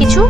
কিছু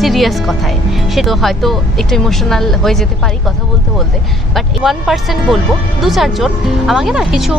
সিরিয়াস কথায় সে তো হয়তো একটু ইমোশনাল হয়ে যেতে পারি কথা বলতে বলতে বাট ওয়ান পার্সেন্ট বলব, দু চারজন, আমাকে না কিছু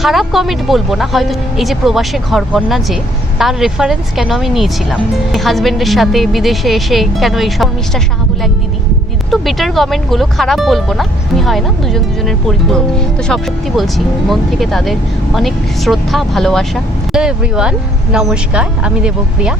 খারাপ কমেন্ট বলব না, হয়তো এই যে প্রবাসে ঘর ঘরকন্যা যে, তার রেফারেন্স কেন আমি নিয়েছিলাম? হাজব্যান্ডের সাথে বিদেশে এসে কেন এই সব মিস্টার সাহাবুল বলে এক দিদি একটু বেটার কমেন্টগুলো খারাপ বলব না। আমি হয় না, দুজন দুজনের পরিপূরক। তো সব সত্যি বলছি, মন থেকে তাদের অনেক শ্রদ্ধা, ভালোবাসা। হ্যালো এভরিওয়ান নমস্কার, আমি দেবপ্রিয়া।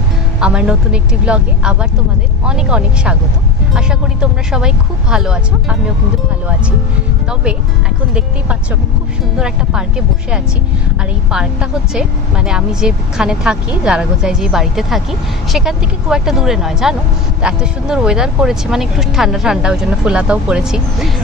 আমার নতুন একটি ব্লগে আবার তোমাদের অনেক অনেক স্বাগত। আশা করি তোমরা সবাই খুব ভালো আছো, আমিও কিন্তু ভালো আছি। তবে এখন দেখতেই পাচ্ছ আমি খুব সুন্দর একটা পার্কে বসে আছি। আর এই পার্কটা হচ্ছে মানে আমি যেখানে থাকি জারাগোজায় যে বাড়িতে থাকি, সেখান থেকে খুব একটা দূরে নয়, জানো? এত সুন্দর ওয়েদার করেছে মানে একটু ঠান্ডা ঠান্ডা, ওই জন্য ফুলাতাও করেছি।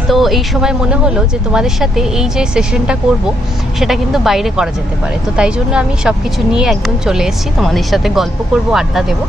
তো এই সময় মনে হলো যে তোমাদের সাথে এই যে সেশনটা করব, সেটা কিন্তু বাইরে করা যেতে পারে। তো তাই জন্য আমি সব কিছু নিয়ে একদম চলে এসেছি। তোমাদের সাথে গল্প করব, আড্ডা দেব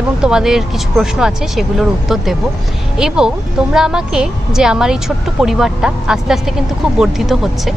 এবং তোমাদের কিছু প্রশ্ন আছে, সেগুলোর উত্তর দেব। এবং তোমরা আমাকে যে আমার এই ছোট্ট পরিবারটা আস্তে আস্তে কিন্তু খুব বর্ধিত হচ্ছে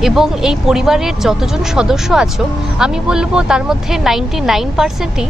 এবং এই পরিবারের যতজন সদস্য আছো, আমি বলব তার মধ্যে নাইনটি নাইন পার্সেন্টই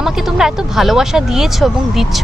আমাকে তোমরা এত ভালোবাসা দিয়েছ এবং দিচ্ছ,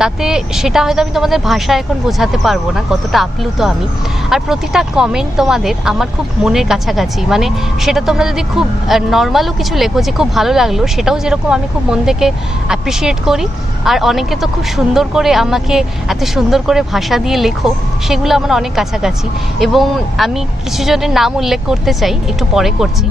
তাতে সেটা হয়তো আমি তোমাদের ভাষা এখন বোঝাতে পারব না, কতটা আপ্লুত আমি। আর প্রতিটা কমেন্ট তোমাদের আমার খুব মনের কাছাকাছি। মানে সেটা তোমরা যদি খুব নর্মালও কিছু লেখো যে খুব ভালো লাগল, সেটাও যেরকম আমি খুব মন থেকে অ্যাপ্রিসিয়েট করি। আর অনেকে তো খুব সুন্দর করে আমাকে এত সুন্দর করে ভাষা দিয়ে লেখো, সেগুলো আমার অনেক কাছাকাছি। এবং আমি কিছু জনের নাম উল্লেখ করতে চাই, একটু পরে করছি।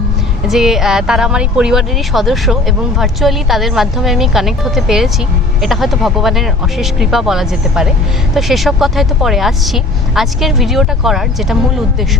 যে তারা আমার এই পরিবারেরই সদস্য এবং ভার্চুয়ালি তাদের মাধ্যমে আমি কানেক্ট হতে পেরেছি, এটা হয়তো ভগবানের অশেষ কৃপা বলা যেতে পারে। তো সেসব কথাই তো পরে আসছি। আজকের ভিডিওটা করার যেটা মূল উদ্দেশ্য,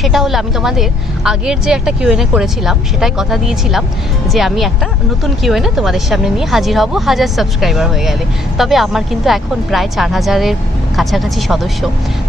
সেটা হলো আমি তোমাদের আগের যে একটা কিউএনএ করেছিলাম, সেটাই কথা দিয়েছিলাম যে আমি একটা নতুন কিউএনএ তোমাদের সামনে নিয়ে হাজির হব, হাজার সাবস্ক্রাইবার হয়ে গেলে। তবে আমার কিন্তু এখন প্রায় চার হাজারের কাছাকাছি সদস্য।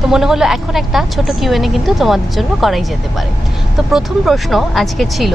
তো মনে হলো এখন একটা ছোট কিউএনএ কিন্তু তোমাদের জন্য করাই যেতে পারে। তো প্রথম প্রশ্ন আজকে ছিল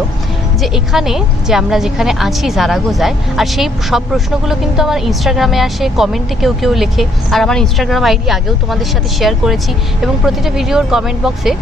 যে এখানে যে আমরা যেখানে আছি জারাগোজায় আর সেই সব প্রশ্নগুলো কিন্তু আমার ইনস্টাগ্রামে আসে কমেন্টে কেউ কেউ লেখে, আর আমার ইনস্টাগ্রাম আইডি আগেও তোমাদের সাথে শেয়ার করেছি, এবং প্রতিটা ভিডিওর কমেন্ট বক্সে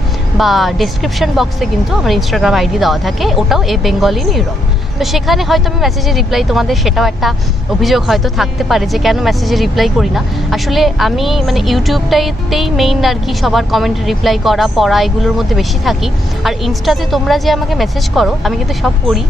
বা ডেসক্রিপশন বক্সে কিন্তু আমার ইনস্টাগ্রাম আইডি দেওয়া থাকে, ওটাও এ বেঙ্গল ইন ইউরোপ তো সেখানে হয়তো আমি মেসেজে রিপ্লাই তোমাদের সেটাও একটা অভিযোগ হয়তো থাকতে পারে যে কেন মেসেজে রিপ্লাই করি না। আসলে আমি মানে ইউটিউবটাইতেই মেইন আর কি সবার কমেন্টে রিপ্লাই করা, পড়া এগুলোর মধ্যে বেশি থাকি। আর ইনস্টাতে তোমরা যে আমাকে মেসেজ করো, আমি কিন্তু সব পড়ি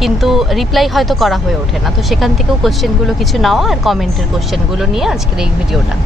কিন্তু রিপ্লাই হয়তো করা হয়ে ওঠে না। তো সেখান থেকেও কোশ্চেনগুলো কিছু নেওয়া আর কমেন্টের কোশ্চেনগুলো নিয়ে আজকের এই ভিডিওটা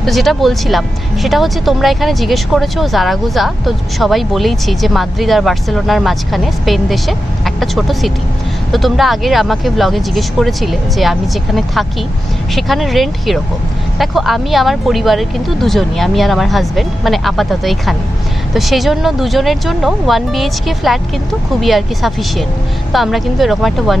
তো যেটা বলছিলাম, সেটা হচ্ছে তোমরা এখানে জিজ্ঞেস করেছ জারাগুজা, তো সবাই বলেইছি যে মাদ্রিদ আর বার্সেলোনার মাঝখানে স্পেন দেশে একটা ছোট সিটি তো তোমরা আগের আমাকে ব্লগে জিজ্ঞেস করেছিলে যে আমি যেখানে থাকি সেখানে রেন্ট কীরকম? দেখো, আমি আমার পরিবারের কিন্তু দুজনই, আমি আর আমার হাজব্যান্ড মানে আপাতত এখানে। তো সেই জন্য দুজনের জন্য ওয়ান বিএইচকে ফ্ল্যাট কিন্তু খুবই আর কি সাফিসিয়েন্ট তো আমরা কিন্তু এরকম একটা ওয়ান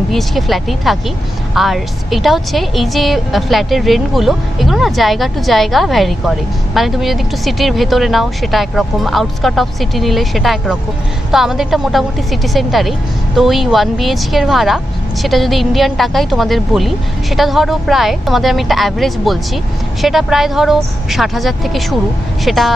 বিএইচকে ফ্ল্যাটেই থাকি। আর এটা হচ্ছে এই যে ফ্ল্যাটের রেন্টগুলো এগুলো না জায়গা টু জায়গা ভ্যারি করে। মানে তুমি যদি একটু সিটির ভেতরে নাও, সেটা একরকম। আউটস্কার্ট অফ সিটি নিলে সেটা একরকম। তো আমাদেরটা মোটামুটি সিটি সেন্টারেই তো ওই ওয়ান বিএইচকের ভাড়া, সেটা যদি ইন্ডিয়ান টাকায় তোমাদের বলি, সেটা ধরো প্রায়, তোমাদের আমি একটা অ্যাভারেজ বলছি, সেটা প্রায় ধরো ষাট হাজার থেকে শুরু। সেটা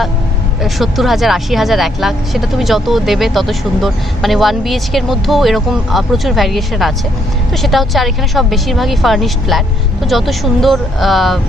সত্তর হাজার, আশি হাজার, এক লাখ, সেটা তুমি যত দেবে তত সুন্দর। মানে ওয়ান বিএইচকের মধ্যেও এরকম প্রচুর ভ্যারিয়েশন আছে। তো সেটা হচ্ছে, আর এখানে সব বেশিরভাগই ফার্নিশড ফ্ল্যাট তো যত সুন্দর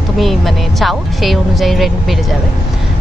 তুমি মানে চাও, সেই অনুযায়ী রেন্ট বেড়ে যাবে।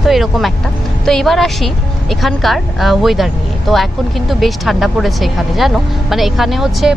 তো এরকম একটা। তো এবার আসি এখানকার ওয়েদার নিয়ে। তো এখন কিন্তু বেশ ঠান্ডা পড়েছে এখানে, জানো? মানে এখানে হচ্ছে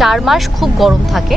চার মাস খুব গরম থাকে।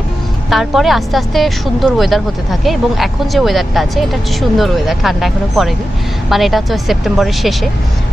তারপরে আস্তে আস্তে সুন্দর ওয়েদার হতে থাকে এবং এখন যে ওয়েদারটা আছে, এটা হচ্ছে সুন্দর ওয়েদার ঠান্ডা এখনও পড়েনি। মানে এটা হচ্ছে সেপ্টেম্বরের শেষে।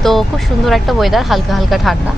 তো খুব সুন্দর একটা ওয়েদার হালকা হালকা ঠান্ডা।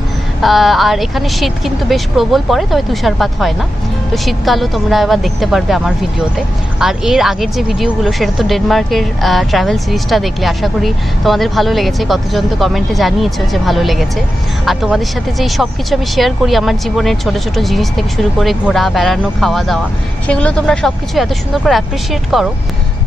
আর এখানে শীত কিন্তু বেশ প্রবল পড়ে, তবে তুষারপাত হয় না। তো শীতকালও তোমরা এবার দেখতে পারবে আমার ভিডিওতে। আর এর আগের যে ভিডিওগুলো, সেটা তো ডেনমার্কের ট্রাভেল সিরিজটা দেখলে। আশা করি তোমাদের ভালো লেগেছে। কতজন তো কমেন্টে জানিয়েছো যে ভালো লেগেছে। আর তোমাদের সাথে যেই সব কিছু আমি শেয়ার করি, আমার জীবনের ছোট ছোট জিনিস থেকে শুরু করে ঘোরা, বেড়ানো খাওয়া দাওয়া সেগুলো তোমরা সব কিছু এত সুন্দর করে অ্যাপ্রিসিয়েট করো।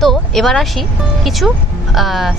তো এবার আসি কিছু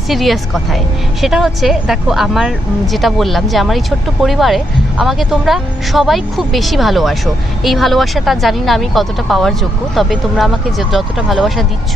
সিরিয়াস কথায়। সেটা হচ্ছে, দেখো আমার যেটা বললাম যে আমার এই ছোট্ট পরিবারে আমাকে তোমরা সবাই খুব বেশি ভালোবাসো। এই ভালোবাসাটা জানি না আমি কতটা পাওয়ার যোগ্য, তবে তোমরা আমাকে যতটা ভালোবাসা দিচ্ছ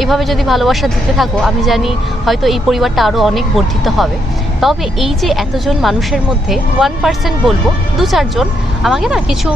এইভাবে যদি ভালোবাসা দিতে থাকো, আমি জানি হয়তো এই পরিবারটা আরও অনেক বর্ধিত হবে। তবে এই যে এতজন মানুষের মধ্যে ওয়ান পার্সেন্ট বলব, দু চারজন, আমাকে না কিছু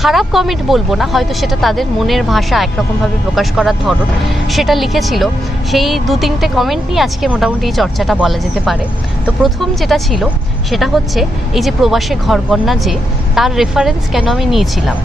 খারাপ কমেন্ট বলব না, হয়তো সেটা তাদের মনের ভাষা একরকমভাবে প্রকাশ করার ধরন, সেটা লিখেছিল। সেই দু তিনটে কমেন্ট নিয়ে আজকে মোটামুটি চর্চাটা বলা যেতে পারে। তো প্রথম যেটা ছিল, সেটা হচ্ছে এই যে প্রবাসে ঘরকন্যা যে, তার রেফারেন্স কেন আমি নিয়েছিলাম?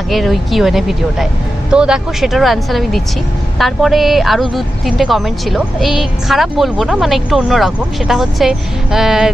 আগের ওই কিউএনএ ভিডিওটায় তো দেখো, সেটারও অ্যান্সার আমি দিচ্ছি। তারপরে আরও দু তিনটে কমেন্ট ছিল। এই খারাপ বলব না মানে একটু অন্যরকম সেটা হচ্ছে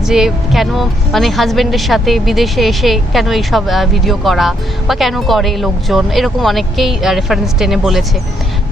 যে কেন মানে হাজব্যান্ডের সাথে বিদেশে এসে কেন এইসব ভিডিও করা বা কেন করে লোকজন? এরকম অনেককেই রেফারেন্স টেনে বলেছে।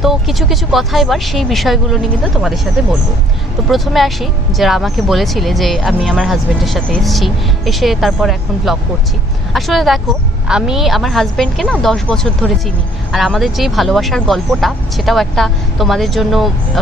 তো কিছু কিছু কথা এবার সেই বিষয়গুলো নিয়ে কিন্তু তোমাদের সাথে বলব। তো প্রথমে আসি, যারা আমাকে বলেছিলে যে আমি আমার হাজব্যান্ডের সাথে এসেছি, এসে তারপর এখন ব্লগ করছি। আসলে দেখো আমি আমার হাজব্যান্ডকে না দশ বছর ধরে চিনি। আর আমাদের যে ভালোবাসার গল্পটা, সেটাও একটা তোমাদের জন্য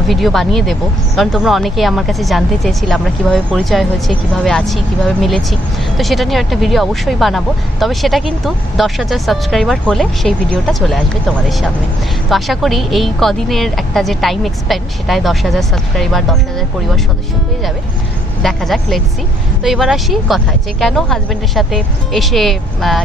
ভিডিও বানিয়ে দেবো। কারণ তোমরা অনেকেই আমার কাছে জানতে চেয়েছিলে আমরা কীভাবে পরিচয় হয়েছে, কীভাবে আছি, কীভাবে মিলেছি। তো সেটা নিয়ে একটা ভিডিও অবশ্যই বানাবো। তবে সেটা কিন্তু দশ হাজার সাবস্ক্রাইবার হলে সেই ভিডিওটা চলে আসবে তোমাদের সামনে। তো আশা করি এই কদিনের একটা যে টাইম এক্সপেন্ড সেটাই দশ হাজার সাবস্ক্রাইবার দশ হাজার পরিবার সদস্য হয়ে যাবে। দেখা যাক লেটসি তো এবার আসি কথায়, যে কেন হাজব্যান্ডের সাথে এসে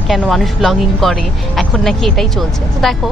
কেন মানুষ ব্লগিং করে? এখন নাকি এটাই চলছে। তো দেখো,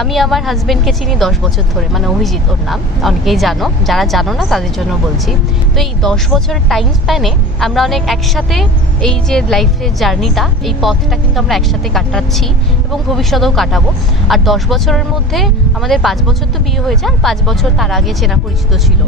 আমি আমার হাজব্যান্ডকে চিনি দশ বছর ধরে মানে অভিজিৎ ওর নাম, অনেকেই জানো। যারা জানো না, তাদের জন্য বলছি। তো এই দশ বছরের টাইম স্প্যানে আমরা অনেক একসাথে এই যে লাইফের জার্নিটা এই পথটা কিন্তু আমরা একসাথে কাটাচ্ছি এবং ভবিষ্যতেও কাটাবো। আর দশ বছরের মধ্যে আমাদের পাঁচ বছর তো বিয়ে হয়েছে, আর পাঁচ বছর তার আগে চেনা পরিচিত ছিল।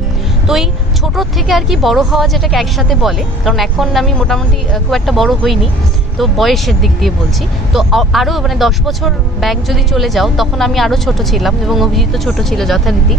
তো এই ছোটোর থেকে আর কি বড় হওয়া যেটাকে একসাথে বলে, কারণ এখন আমি মোটামুটি খুব একটা বড় হইনি, তো বয়সের দিক দিয়ে বলছি। তো আরও মানে দশ বছর ব্যাক যদি চলে যাও, তখন আমি আরও ছোট ছিলাম এবং অভিজিৎ ছোট ছিল যথারীতি।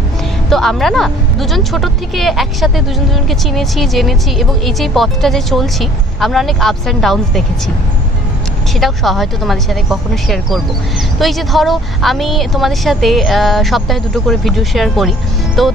তো আমরা না দুজন ছোটোর থেকে একসাথে দুজন দুজনকে চিনেছি, জেনেছি এবং এই যে পথটা যে চলছি, আমরা অনেক আপস অ্যান্ড ডাউনস দেখেছি। সেটাও হয়তো তোমাদের সাথে কখনো শেয়ার করব। তো এই যে ধরো, আমি তোমাদের সাথে সপ্তাহে দুটো করে ভিডিও শেয়ার করি।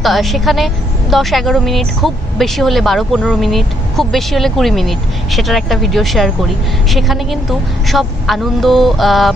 তা- সেখানে দশ, এগারো মিনিট, খুব বেশি হলে বারো, পনেরো মিনিট, খুব বেশি হলে কুড়ি মিনিট, সেটার একটা ভিডিও শেয়ার করি। সেখানে কিন্তু সব আনন্দ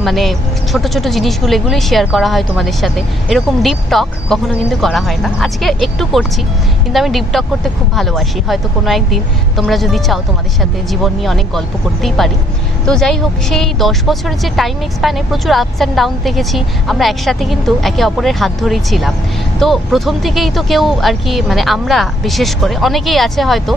মানে ছোট ছোট জিনিসগুলো এগুলোই শেয়ার করা হয় তোমাদের সাথে। এরকম ডিপ টক কখনো কিন্তু করা হয় না। আজকে একটু করছি, কিন্তু আমি ডিপ টক করতে খুব ভালোবাসি। হয়তো কোনো একদিন তোমরা যদি চাও তোমাদের সাথে জীবন নিয়ে অনেক গল্প করতেই পারি। তো যাই হোক, সেই দশ বছরের যে টাইম এক্সপ্যানে প্রচুর আপস অ্যান্ড ডাউন দেখেছি। আমরা একসাথে কিন্তু একে অপরের হাত ধরেই ছিলাম। তো প্রথম থেকেই তো কেউ আর কি মানে আমরা বিশেষ করে, অনেকেই আছে হয়তো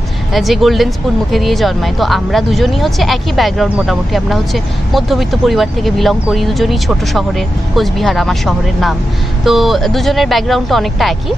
যে গোল্ডেন স্পুন মুখে দিয়ে জন্মায়। তো আমরা দুজনই হচ্ছে একই ব্যাকগ্রাউন্ড মোটামুটি। আমরা হচ্ছে মধ্যবিত্ত পরিবার থেকে বিলং করি, দুজনই ছোট শহরের, কোচবিহার আমার শহরের নাম। তো দুজনের ব্যাকগ্রাউন্ডটা অনেকটা একই।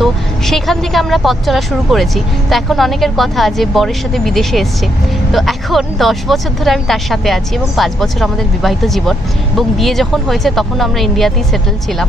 তো সেখান থেকে আমরা পথ চলা শুরু করেছি। তো এখন অনেকের কথা যে বরের সাথে বিদেশে এসছে। তো এখন দশ বছর ধরে আমি তার সাথে আছি এবং পাঁচ বছর আমাদের বিবাহিত জীবন। এবং বিয়ে যখন হয়েছে, তখন আমরা ইন্ডিয়াতেই সেটেল ছিলাম।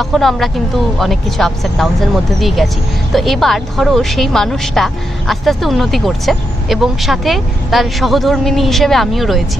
তখন আমরা কিন্তু অনেক কিছু আপস অ্যান্ড ডাউনসের মধ্যে দিয়ে গেছি। তো এবার ধরো সেই মানুষটা আস্তে আস্তে উন্নতি করছে এবং সাথে তার সহধর্মিনী হিসেবে আমিও রয়েছি।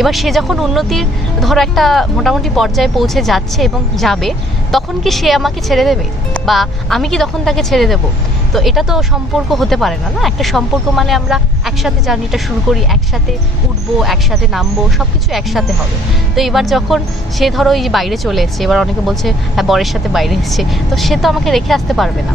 এবার সে যখন উন্নতির ধরো একটা মোটামুটি পর্যায়ে পৌঁছে যাচ্ছে এবং যাবে, তখন কি সে আমাকে ছেড়ে দেবে? বা আমি কি তখন তাকে ছেড়ে দেবো? তো এটা তো সম্পর্ক হতে পারে না না? একটা সম্পর্ক মানে আমরা একসাথে জার্নিটা শুরু করি, একসাথে উঠবো, একসাথে নামবো সব কিছু একসাথে হবে। তো এবার যখন সে ধরো এই বাইরে চলে এসছে, এবার অনেকে বলছে হ্যাঁ বরের সাথে বাইরে এসছে। তো সে তো আমাকে রেখে আসতে পারবে না।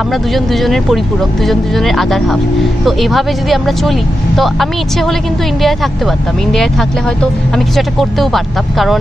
আমরা দুজন দুজনের পরিপূরক, দুজন দুজনের আদার হাফ তো এভাবে যদি আমরা চলি, তো আমি ইচ্ছে হলে কিন্তু ইন্ডিয়ায় থাকতে পারতাম। ইন্ডিয়ায় থাকলে হয়তো আমি কিছু একটা করতেও পারতাম, কারণ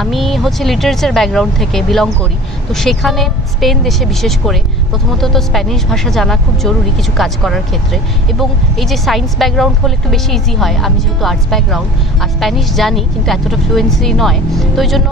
আমি হচ্ছে লিটারেচার ব্যাকগ্রাউন্ড থেকে বিলং করি। তো সেখানে স্পেন দেশে বিশেষ করে প্রথমত তো স্প্যানিশ ভাষা জানা খুব জরুরি কিছু কাজ করার ক্ষেত্রে। এবং এই যে সায়েন্স ব্যাকগ্রাউন্ড হলে একটু বেশি ইজি হয়। আমি যেহেতু আর্টস ব্যাকগ্রাউন্ড আর স্প্যানিশ জানি, কিন্তু এতটা ফ্লুয়েন্সি নয়। তো ওই জন্য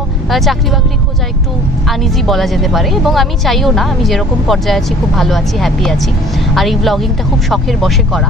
চাকরি বাকরি খোঁজা একটু আনইজি বলা যেতে পারে এবং আমি চাইও না, আমি যেরকম পর্যায়ে আছি, খুব ভালো আছি হ্যাপি আছি। আর এই ব্লগিংটা খুব শখের বসে করা।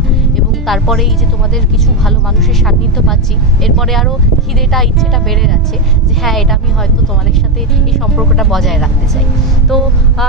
তারপরে এই যে তোমাদের কিছু ভালো মানুষের সান্নিধ্য পাচ্ছি, এরপরে আরও খিদেটা, ইচ্ছেটা বেড়ে যাচ্ছে যে হ্যাঁ এটা আমি হয়তো তোমাদের সাথে এই সম্পর্কটা বজায় রাখতে চাই। তো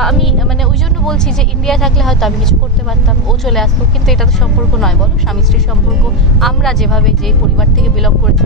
আমি মানে ওই জন্য বলছি যে ইন্ডিয়ায় থাকলে হয়তো আমি কিছু করতে পারতাম, ও চলে আসতো, কিন্তু এটা তো সম্পর্ক নয়, বলো। স্বামী স্ত্রীর সম্পর্ক, আমরা যেভাবে যে পরিবার থেকে বিলং করেছি,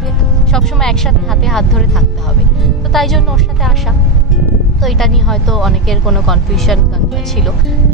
সবসময় একসাথে হাতে হাত ধরে থাকতে হবে। তো তাই জন্য ওর সাথে আসা। তো এটা নিয়ে হয়তো অনেকের কোনো কনফিউশন ছিল।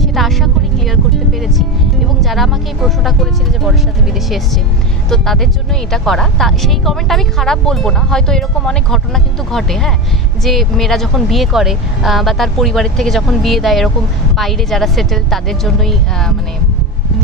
সেটা আশা করি ক্লিয়ার করতে পেরেছি। এবং যারা আমাকে এই প্রশ্নটা করেছিল যে বড়ের সাথে বিদেশে এসছে, তো তাদের জন্য এটা করা। তা সেই কমেন্ট আমি খারাপ বলব না। হয়তো এরকম অনেক ঘটনা কিন্তু ঘটে হ্যাঁ? যে মেয়েরা যখন বিয়ে করে বা তার পরিবারের থেকে যখন বিয়ে দেয়, এরকম বাইরে যারা সেটেল তাদের জন্যই মানে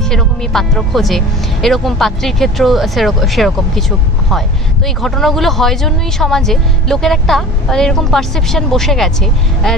সেরকমই পাত্র খোঁজে। এরকম পাত্রীর ক্ষেত্রেও সেরকম সেরকম কিছু হয়। তো এই ঘটনাগুলো হয় জন্যই সমাজে লোকের একটা মানে এরকম পারসেপশন বসে গেছে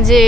যে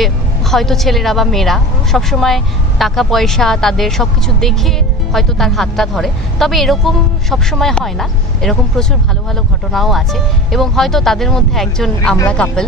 হয়তো ছেলেরা বা মেয়েরা সবসময় টাকা, পয়সা তাদের সব কিছু দেখে হয়তো তার হাতটা ধরে। তবে এরকম সবসময় হয় না। এরকম প্রচুর ভালো ভালো ঘটনাও আছে এবং হয়তো তাদের মধ্যে একজন আমরা কাপল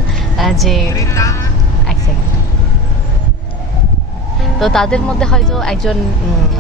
যে এক সেকেন্ড তো তাদের মধ্যে হয়তো একজন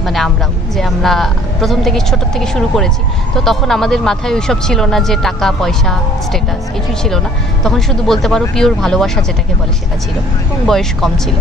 মানে আমরাও, যে আমরা প্রথম থেকে ছোট থেকে শুরু করেছি, তো তখন আমাদের মাথায় ওইসব ছিল না যে টাকা, পয়সা স্ট্যাটাস কিছুই ছিল না। তখন শুধু বলতে পারো পিওর ভালোবাসা যেটাকে বলে সেটা ছিল, এবং বয়স কম ছিল।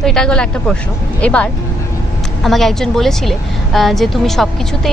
তো এটা গেলো একটা প্রশ্ন। এবার আমাকে একজন বলেছিলে যে তুমি সব কিছুতে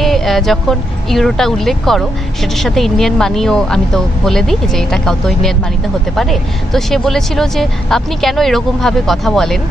যখন ইউরোটা উল্লেখ করো, সেটার সাথে ইন্ডিয়ান মানিও আমি তো বলে দিই যে এটা কত ইন্ডিয়ান মানিতে হতে পারে। তো সে বলেছিল যে, আপনি কেন এরকমভাবে কথা বলেন?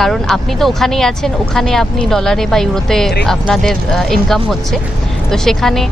কারণ আপনি তো ওখানেই আছেন, ওখানে আপনি ডলারে বা ইউরোতে আপনাদের ইনকাম হচ্ছে। তো সেখানে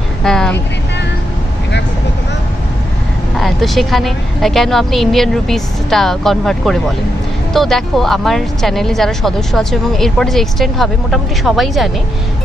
হ্যাঁ তো সেখানে কেন আপনি ইন্ডিয়ান রুপিসটা কনভার্ট করে বলেন? তো দেখো, আমার চ্যানেলে যারা সদস্য আছে এবং এরপরে যে এক্সটেন্ড হবে, মোটামুটি সবাই জানে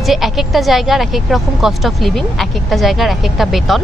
যে এক একটা জায়গার এক এক রকম কস্ট অফ লিভিং এক একটা জায়গার এক একটা বেতন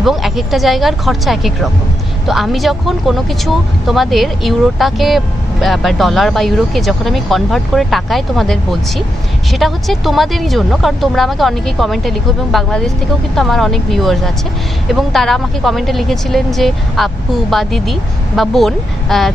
এবং এক একটা জায়গার খরচা এক এক রকম। তো আমি যখন কোনো কিছু তোমাদের ইউরোটাকে বা ডলার বা ইউরোকে যখন আমি কনভার্ট করে টাকায় তোমাদের বলছি, সেটা হচ্ছে তোমাদেরই জন্য, কারণ তোমরা আমাকে অনেকেই কমেন্টে লিখো এবং বাংলাদেশ থেকেও কিন্তু আমার অনেক ভিউয়ার্স আছে এবং তারা আমাকে কমেন্টে লিখেছিলেন যে, আপু বা দিদি বা বোন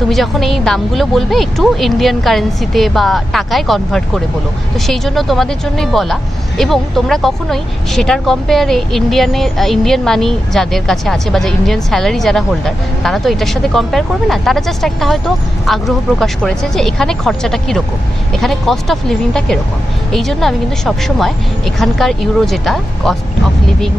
তুমি যখন এই দামগুলো বলবে একটু ইন্ডিয়ান কারেন্সিতে বা টাকায় কনভার্ট করে বলো। তো সেই জন্য তোমাদের জন্যই বলা। এবং তোমরা কখনোই সেটার কম্পেয়ারে ইন্ডিয়ানে ইন্ডিয়ান মানি যাদের কাছে আছে বা যে ইন্ডিয়ান স্যালারি যারা হোল্ডার তারা তো এটার সাথে কম্পেয়ার করবে না। তারা জাস্ট একটা হয়তো আগ্রহ প্রকাশ করেছে যে এখানে খরচাটা কীরকম, এখানে কস্ট অফ লিভিংটা কীরকম। এই জন্য আমি কিন্তু সবসময় এখানকার ইউরো যেটা কস্ট অফ লিভিং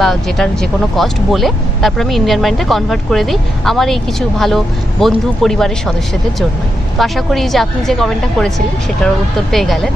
বা যেটার যে কোনো কস্ট বলে তারপর আমি ইন্ডিয়ান মানিতে কনভার্ট করে দিই আমার এই কিছু ভালো বন্ধু পরিবারের সদস্যদের জন্যই। তো আশা করি যে আপনি যে কমেন্টটা করেছিলেন সেটার উত্তর পেয়ে গেলেন।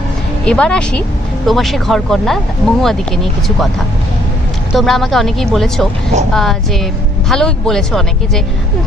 এবার আসি প্রবাসী ঘরকন্যা মহুয়াদিকে নিয়ে কিছু কথা। তোমরা আমাকে অনেকেই বলেছ যে ভালোই বলেছ অনেকে যে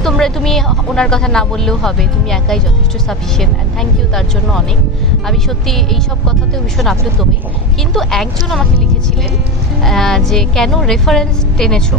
তোমরা, তুমি ওনার কথা না বললেও হবে, তুমি একাই যথেষ্ট সাফিসিয়েন্ট অ্যান্ড থ্যাংক ইউ তার জন্য অনেক। আমি সত্যি এই সব কথাতেও ভীষণ আপ্লুত হই। কিন্তু একজন আমাকে লিখেছিলেন যে, কেন রেফারেন্স টেনেছো?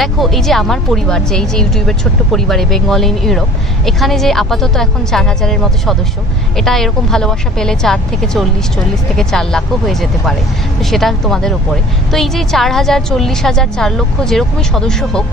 দেখো, এই যে আমার পরিবার, যে এই যে ইউটিউবের ছোট্ট পরিবারে বেঙ্গল ইন ইউরোপ এখানে যে আপাতত এখন চার হাজারের মতো সদস্য, এটা এরকম ভালোবাসা পেলে চার থেকে চল্লিশ চল্লিশ থেকে চার লাখও হয়ে যেতে পারে। তো সেটা তোমাদের ওপরে তো এই যে চার হাজার, চল্লিশ হাজার, চার লক্ষ যেরকমই সদস্য হোক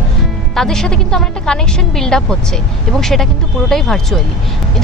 তাদের সাথে কিন্তু আমার একটা কানেকশন বিল্ড আপ হচ্ছে এবং সেটা কিন্তু পুরোটাই ভার্চুয়ালি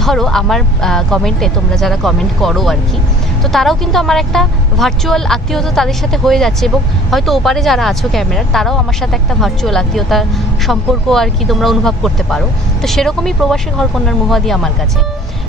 ধরো, আমার কমেন্টে তোমরা যারা কমেন্ট করো আর কি তো তারাও কিন্তু আমার একটা ভার্চুয়াল আত্মীয়তা তাদের সাথে হয়ে যাচ্ছে এবং হয়তো ওপারে যারা আছো ক্যামেরার তারাও আমার সাথে একটা ভার্চুয়াল আত্মীয়তার সম্পর্ক আর কি তোমরা অনুভব করতে পারো। তো সেরকমই প্রবাসী ঘরকন্যার মুহাদি আমার কাছে।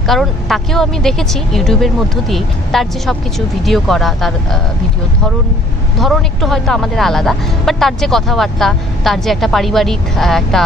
কারণ তাকেও আমি দেখেছি ইউটিউবের মধ্য দিয়েই। তার যে সব কিছু ভিডিও করা, তার ভিডিও ধরন ধরন একটু হয়তো আমাদের আলাদা বাট তার যে কথাবার্তা, তার যে একটা পারিবারিক একটা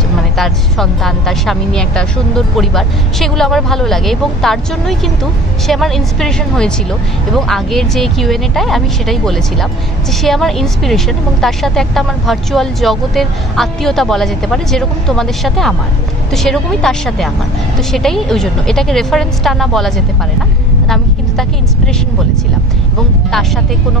মানে তার সন্তান, তার স্বামী নিয়ে একটা সুন্দর পরিবার, সেগুলো আমার ভালো লাগে এবং তার জন্যই কিন্তু সে আমার ইন্সপিরেশন হয়েছিল এবং আগের যে কিউএনএটায় আমি সেটাই বলেছিলাম যে সে আমার ইন্সপিরেশন এবং তার সাথে একটা আমার ভার্চুয়াল জগতের আত্মীয়তা বলা যেতে পারে যেরকম তোমাদের সাথে আমার। তো সেরকমই তার সাথে আমার। তো সেটাই ওই জন্য। এটাকে রেফারেন্স টানা বলা যেতে পারে না। আমি কিন্তু তাকে ইন্সপিরেশন বলেছিলাম। এবং তার সাথে কোনো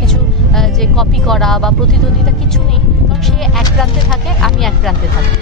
কিছু যে কপি করা বা প্রতিদ্বন্দ্বিতা কিছু নেই, কারণ সে এক প্রান্তে থাকে আমি এক প্রান্তে থাকি।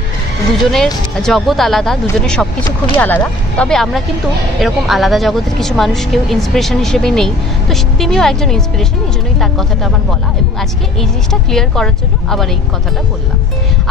দুজনের জগৎ আলাদা, দুজনের সব কিছু খুবই আলাদা। তবে আমরা কিন্তু এরকম আলাদা জগতের কিছু মানুষকেও ইন্সপিরেশন হিসেবে নেই। তো তিনিও একজন ইন্সপিরেশন এই জন্যই তার কথাটা আমার বলা এবং আজকে এই জিনিসটা ক্লিয়ার করার জন্য আবার এই কথাটা বললাম।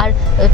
আর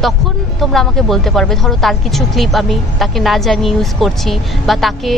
তখন তোমরা আমাকে বলতে পারবে, ধরো তার কিছু ক্লিপ আমি তাকে না জানিয়ে ইউজ করছি বা তাকে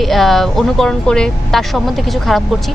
অনুকরণ করে তার সম্বন্ধে কিছু খারাপ করছি,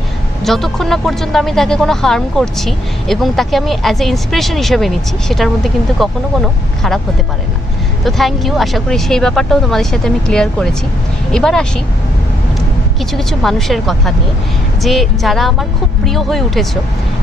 যতক্ষণ না পর্যন্ত আমি তাকে কোনো হার্ম করছি এবং তাকে আমি অ্যাজ এ ইন্সপিরেশন হিসেবে নিচ্ছি, সেটার মধ্যে কিন্তু কখনো কোনো খারাপ হতে পারে না। তো থ্যাংক ইউ আশা করি সেই ব্যাপারটাও তোমাদের সাথে আমি ক্লিয়ার করেছি। এবার আসি কিছু কিছু মানুষের কথা নিয়ে। যে যারা আমার খুব প্রিয় হয়ে উঠেছ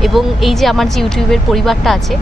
এবং এই যে আমার যে ইউটিউবের পরিবারটা আছে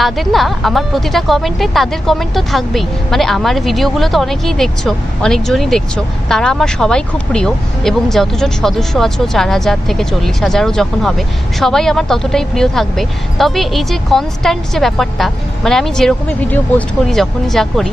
তাদের না, আমার প্রতিটা কমেন্টে তাদের কমেন্ট তো থাকবেই। মানে আমার ভিডিওগুলো তো অনেকেই দেখছ, অনেকজনই দেখছ। তারা আমার সবাই খুব প্রিয় এবং যতজন সদস্য আছো, চার হাজার থেকে চল্লিশ হাজারও যখন হবে, সবাই আমার ততটাই প্রিয় থাকবে। তবে এই যে কনস্ট্যান্ট যে ব্যাপারটা মানে আমি যেরকমই ভিডিও পোস্ট করি, যখনই যা করি,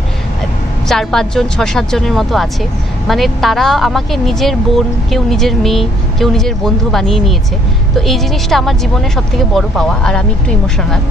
চার পাঁচজন, ছ সাতজনের মতো আছে মানে তারা আমাকে নিজের বোন, কেউ নিজের মেয়ে কেউ নিজের বন্ধু বানিয়ে নিয়েছে। তো এই জিনিসটা আমার জীবনে সব থেকে বড় পাওয়া, আর আমি একটু ইমোশনাল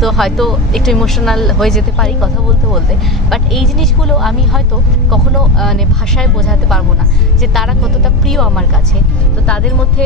তো হয়তো একটু ইমোশনাল হয়ে যেতে পারি কথা বলতে বলতে। বাট এই জিনিসগুলো আমি হয়তো কখনো মানে ভাষায় বোঝাতে পারব না যে তারা কতটা প্রিয় আমার কাছে। তো তাদের মধ্যে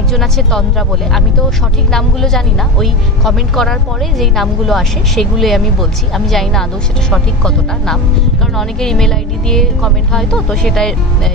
একজন আছে তন্দ্রা বলে। আমি তো সঠিক নামগুলো জানি না। ওই কমেন্ট করার পরে যেই নামগুলো আসে, সেগুলোই আমি বলছি। আমি জানি না আদৌ সেটা সঠিক কতটা নাম। কারণ অনেকের ইমেল আইডি দিয়ে কমেন্ট হয় তো তো সেটাই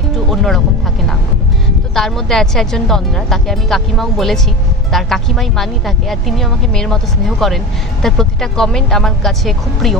একটু অন্যরকম থাকে নামগুলো। তার মধ্যে আছে একজন তন্দ্রা তাকে আমি কাকিমাও বলেছি। তার কাকিমাই মানি তাকে আর তিনিও আমাকে মেয়ের মতো স্নেহ করেন। তার প্রতিটা কমেন্ট আমার কাছে খুব প্রিয়।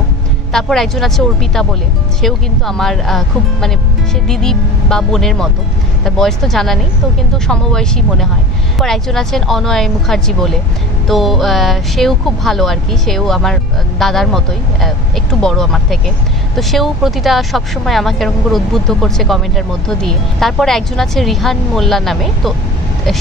তারপর একজন আছে অর্পিতা বলে, সেও কিন্তু আমার খুব মানে সে দিদি বা বোনের মতো। তার বয়স তো জানা নেই, তো কিন্তু সমবয়সী মনে হয়। তারপর একজন আছেন অনয় মুখার্জি বলে, তো সেও খুব ভালো আর কি, সেও আমার দাদার মতোই একটু বড় আমার থেকে। তো সেও প্রতিটা সবসময় আমাকে এরকম করে উদ্বুদ্ধ করছে কমেন্টের মধ্য দিয়ে। তারপর একজন আছে রিহান মোল্লা নামে, তো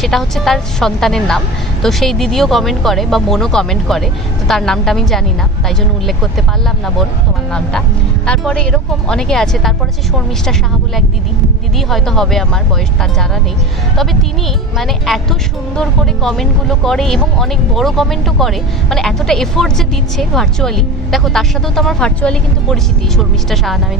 সেটা হচ্ছে তার সন্তানের নাম। তো সেই দিদিও কমেন্ট করে বা মনও কমেন্ট করে। তার নামটা আমি জানি না, তাই জন্য উল্লেখ করতে পারলাম না বোন তোমার নামটা। তারপরে এরকম অনেকে আছে, তারপর আছে শর্মিষ্ঠা সাহা বলে এক দিদি। দিদি হয়তো হবে আমার, বয়স তার জানা নেই। তবে তিনি মানে এত সুন্দর করে কমেন্টগুলো করে এবং অনেক বড় কমেন্টও করে মানে এতটা এফোর্ট যে দিচ্ছে ভার্চুয়ালি দেখো, তার সাথেও তো আমার ভার্চুয়ালি কিন্তু পরিচিতি, শর্মিষ্ঠা সাহা নামে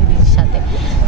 দিদির সাথে।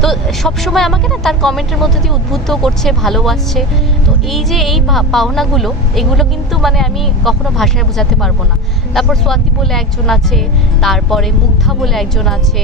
তো সবসময় আমাকে না তার কমেন্টের মধ্যে দিয়ে উদ্বুদ্ধ করছে, ভালোবাসছে। তো এই যে এই পাওনাগুলো, এগুলো কিন্তু মানে আমি কখনো ভাষায় বোঝাতে পারব না। তারপর সোয়াতি বলে একজন আছে তারপরে মুগ্ধা বলে একজন আছে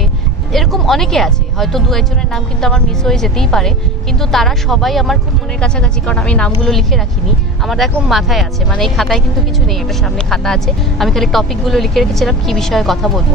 এরকম অনেকে আছে, হয়তো দু একজনের নাম কিন্তু আমার মিস হয়ে যেতেই পারে, কিন্তু তারা সবাই আমার খুব মনের কাছাকাছি, কারণ আমি নামগুলো লিখে রাখিনি। আমার এখন মাথায় আছে মানে এই খাতায় কিন্তু কিছু নেই একটা সামনে খাতা আছে। আমি খালি টপিকগুলো লিখে রেখেছিলাম, কী বিষয়ে কথা বলব।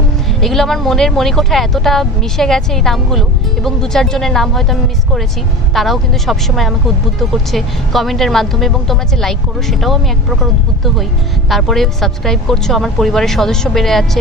এগুলো আমার মনের মণিকোঠায় এতটা মিশে গেছে এই নামগুলো, এবং দু চারজনের নাম হয়তো আমি মিস করেছি, তারাও কিন্তু সবসময় আমাকে উদ্বুদ্ধ করছে কমেন্টের মাধ্যমে, এবং তোমরা যে লাইক করো, সেটাও আমি এক প্রকার উদ্বুদ্ধ হই। তারপরে সাবস্ক্রাইব করছ, আমার পরিবারের সদস্য বেড়ে যাচ্ছে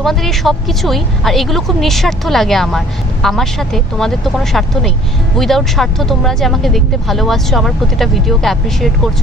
তোমাদের এই সব কিছুই, আর এগুলো খুব নিঃস্বার্থ লাগে আমার। আমার সাথে তোমাদের তো কোনো স্বার্থ নেই। উইদাউট স্বার্থ তোমরা যে আমাকে দেখতে ভালোবাসছো, আমার প্রতিটা ভিডিওকে অ্যাপ্রিসিয়েট করছ,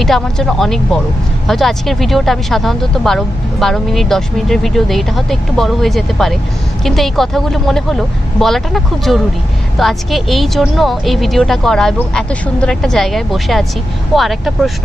এটা আমার জন্য অনেক বড়। হয়তো আজকের ভিডিওটা আমি সাধারণত বারো বারো মিনিট, দশ মিনিটের ভিডিও দিই, এটা হয়তো একটু বড় হয়ে যেতে পারে। কিন্তু এই কথাগুলো মনে হলো, বলাটা না খুব জরুরি। তো আজকে এই জন্য এই ভিডিওটা করা এবং এত সুন্দর একটা জায়গায় বসে আছি। ও আরেকটা প্রশ্ন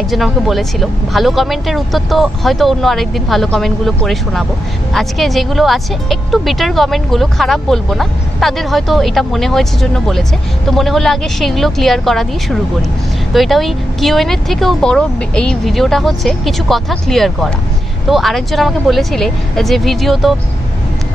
একজন আমাকে বলেছিল, ভালো কমেন্টের উত্তর তো হয়তো অন্য আরেকদিন ভালো কমেন্টগুলো পড়ে শোনাবো। আজকে যেগুলো আছে, একটু বিটার কমেন্টগুলো খারাপ বলব না, তাদের হয়তো এটা মনে হয়েছে জন্য বলেছে। তো মনে হলো আগে সেগুলো ক্লিয়ার করা দিয়ে শুরু করি। তো এটা ওই কিউএনের থেকেও বড় এই ভিডিওটা হচ্ছে, কিছু কথা ক্লিয়ার করা। তো আরেকজন আমাকে বলেছিলে যে, ভিডিও তো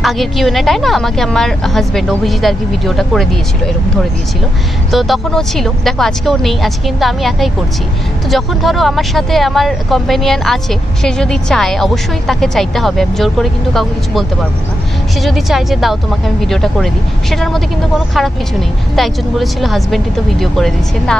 আগের কিউএনএটাই না আমাকে আমার হাজব্যান্ড অভিজিৎ আর কি ভিডিওটা করে দিয়েছিল, এরকম ধরে দিয়েছিল। তো তখন ও ছিল। দেখো, আজকে ও নেই, আজকে কিন্তু আমি একাই করছি। তো যখন ধরো আমার সাথে আমার কম্প্যানিয়ান আছে, সে যদি চায়, অবশ্যই তাকে চাইতে হবে। আমি জোর করে কিন্তু কাউকে কিছু বলতে পারব না। সে যদি চায় যে, দাও, তোমাকে আমি ভিডিওটা করে দিই। সেটার মধ্যে কিন্তু কোনো খারাপ কিছু নেই। তো একজন বলেছিল হাজব্যান্ডই তো ভিডিও করে দিয়েছে। না,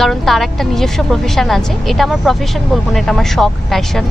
কারণ তার একটা নিজস্ব প্রফেশন আছে। এটা আমার প্রফেশন বলব না, এটা আমার শখ প্যাশন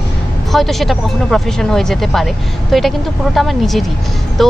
হয়তো সেটা কখনো প্রফেশন হয়ে যেতে পারে। তো এটা কিন্তু পুরোটা আমার নিজেরই। তো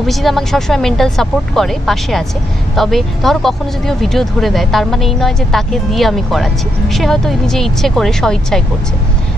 অভিজিৎ আমাকে সবসময় মেন্টাল সাপোর্ট করে, পাশে আছে। তবে ধরো কখনো যদি ও ভিডিও ধরে দেয়, তার মানে এই নয় যে তাকে দিয়ে আমি করাচ্ছি। সে হয়তো নিজে ইচ্ছে করে স্ব ইচ্ছাই করছে।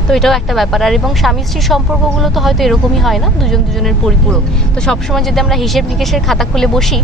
তো এটাও একটা ব্যাপার। আর এবং স্বামী স্ত্রীর সম্পর্কগুলো তো হয়তো এরকমই হয় না, দুজন দুজনের পরিপূরক। তো সবসময় যদি আমরা হিসেব নিকেশের খাতা খুলে বসি,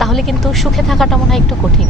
তাহলে কিন্তু সুখে থাকাটা মনে হয় একটু কঠিন।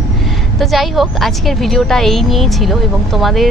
তো যাই হোক, আজকের ভিডিওটা এই নিয়েই ছিল এবং তোমাদের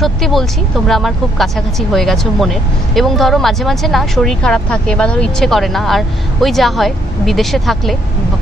সত্যি বলছি, তোমরা আমার খুব কাছাকাছি হয়ে গেছো মনের। এবং ধরো মাঝে মাঝে না শরীর খারাপ থাকে বা ধরো ইচ্ছে করে না, আর ওই যা হয়, বিদেশে থাকলে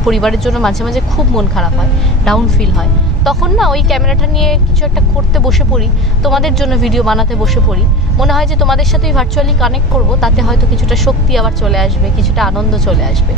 পরিবারের জন্য মাঝে মাঝে খুব মন খারাপ হয় ডাউন ফিল হয়। তখন না ওই ক্যামেরাটা নিয়ে কিছু একটা করতে বসে পড়ি, তোমাদের জন্য ভিডিও বানাতে বসে পড়ি। মনে হয় যে তোমাদের সাথে ভার্চুয়ালি কানেক্ট করব, তাতে হয়তো কিছুটা শক্তি আবার চলে আসবে, কিছুটা আনন্দ চলে আসবে।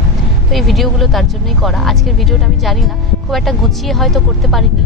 তো এই ভিডিওগুলো তার জন্যই করা। আজকের ভিডিওটা আমি জানি না, খুব একটা গুছিয়ে হয়তো করতে পারিনি,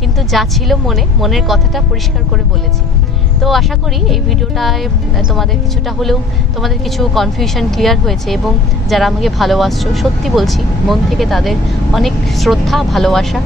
কিন্তু যা ছিল মনে, মনের কথাটা পরিষ্কার করে বলেছি। তো আশা করি এই ভিডিওটায় তোমাদের কিছুটা হলেও তোমাদের কিছু কনফিউশন ক্লিয়ার হয়েছে এবং যারা আমাকে ভালোবাসছো, সত্যি বলছি, মন থেকে তাদের অনেক শ্রদ্ধা, ভালোবাসা।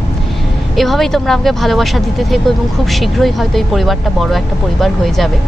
এভাবেই তোমরা আমাকে ভালোবাসা দিতে থেকো এবং খুব শীঘ্রই হয়তো এই পরিবারটা বড় একটা পরিবার হয়ে যাবে।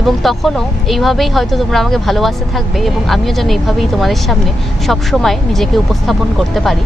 এবং তখনও এইভাবেই হয়তো তোমরা আমাকে ভালোবাসতে থাকবে এবং আমিও যেন এইভাবেই তোমাদের সামনে সব সময় নিজেকে উপস্থাপন করতে পারি।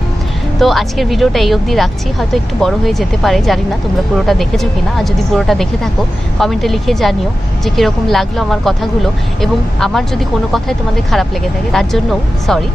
তো আজকের ভিডিওটা এই অবধি রাখছি। হয়তো একটু বড় হয়ে যেতে পারে, জানি না তোমরা পুরোটা দেখেছ কি না আর যদি পুরোটা দেখে থাকো, কমেন্টে লিখে জানিও যে কীরকম লাগল আমার কথাগুলো। এবং আমার যদি কোনো কথাই তোমাদের খারাপ লেগে থাকে, তার জন্যও সরি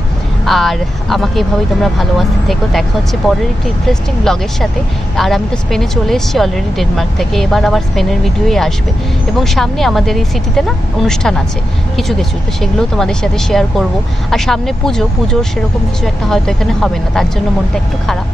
আর আমাকে এভাবেই তোমরা ভালোবাসতে থেকো। দেখা হচ্ছে পরের একটি ইন্টারেস্টিং ব্লগের সাথে। আর আমি তো স্পেনে চলে এসেছি অলরেডি ডেনমার্ক থেকে। এবার আবার স্পেনের ভিডিওই আসবে। এবং সামনে আমাদের এই সিটিতে না অনুষ্ঠান আছে, কিছু কিছু। তো সেগুলোও তোমাদের সাথে শেয়ার করব। আর সামনে পুজো, পুজোর সেরকম কিছু একটা হয়তো এখানে হবে না, তার জন্য মনটা একটু খারাপ।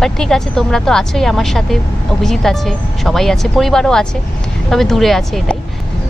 বাট ঠিক আছে, তোমরা তো আছোই আমার সাথে। অভিজিৎ আছে, সবাই আছে, পরিবারও আছে। তবে দূরে আছে এটাই।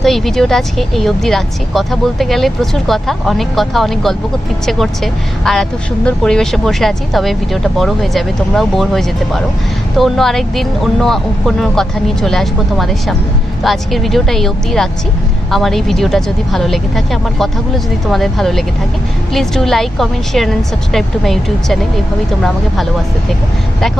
তো এই ভিডিওটা আজকে এই অবধি রাখছি। কথা বলতে গেলে প্রচুর কথা, অনেক কথা, অনেক গল্প করতে ইচ্ছে করছে আর এত সুন্দর পরিবেশে বসে আছি, তবে ভিডিওটা বড় হয়ে যাবে, তোমরাও বোর হয়ে যেতে পারো। তো অন্য আরেক দিন, অন্য কোনো কথা নিয়ে চলে আসব তোমাদের সামনে। তো আজকের ভিডিওটা এই অবধি রাখছি। আমার এই ভিডিওটা যদি ভালো লেগে থাকে, আমার কথাগুলো যদি তোমাদের ভালো লেগে থাকে please do like comment share and subscribe to my YouTube channel এভাবেই তোমরা আমাকে ভালোবাসতে থেকো। দেখা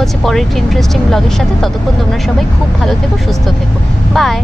হচ্ছে পরের একটি ইন্টারেস্টিং ব্লগের সাথে। ততক্ষণ তোমরা সবাই খুব ভালো থেকো, সুস্থ থেকো। বাই